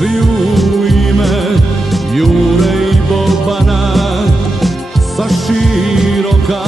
svi u ime Jure i Bobana sa široka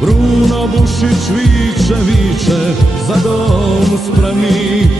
Bruno Bušić viče, viče za dom spremni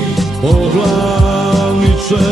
poglavniče.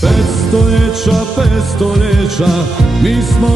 Pestoljeća, pestoljeća mi smo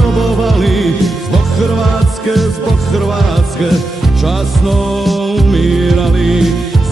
robovali zbog Hrvatske, zbog Hrvatske časno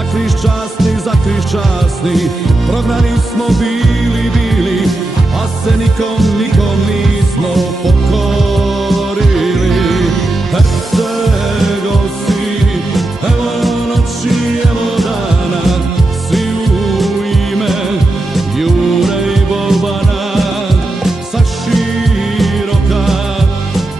za križ časni, za križ časni. Prognani smo bili, bili A se nikom,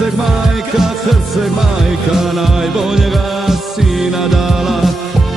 Herceg majka, Herceg majka najboljega sina dala.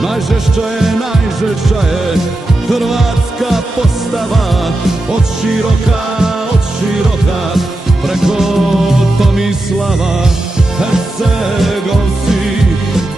Najžešća je, najžešća je Hrvatska postava. Od široka, od široka Preko Tomislava Hercegovci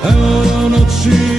Evo noći,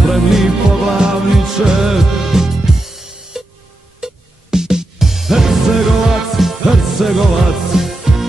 dom Spremni poglavniče Hercegovac, Hercegovac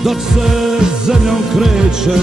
Dok se zemljom kreće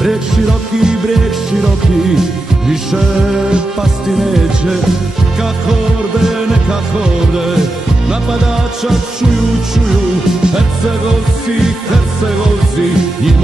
Brijeg široki, brijeg široki Više pasti neće Ka horde, neka horde Napadača čuju, čuju Hercegovci, Hercegovci Njima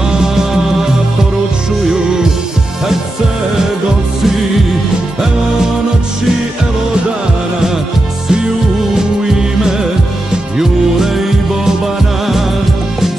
Jure i Bobana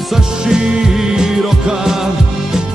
Sa široka.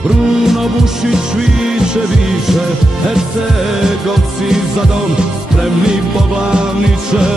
Bruno Bušić viče, viče Hercegovci za dom Spremni poglavniče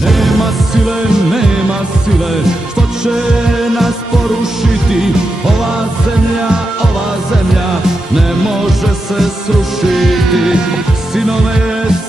Nema sile, nema sile Što će nas porušiti? Ova zemlja, ova zemlja Ne može se srušiti. Sinove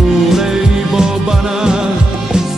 Jure i Bobana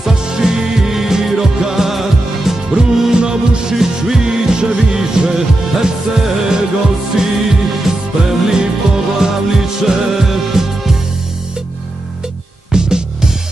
Sa široka Bruno Bušić viče, viče Hercegovci Spremni poglavniče.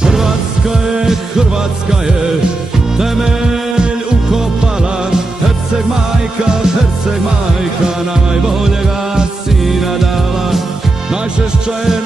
Hrvatska je, Hrvatska je Temelj ukopala Herceg majka, Herceg majka Najboljega sina dala Najžešća je,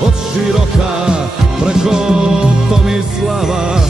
od široka preko Tomislava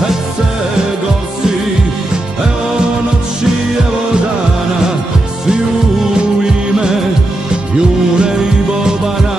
Hercegovci Evo noći, evo dana, svi u ime Jure i Bobana.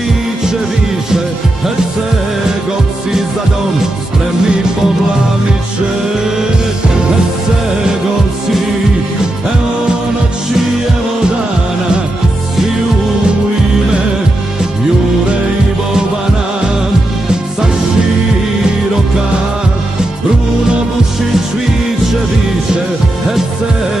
pisze, hece.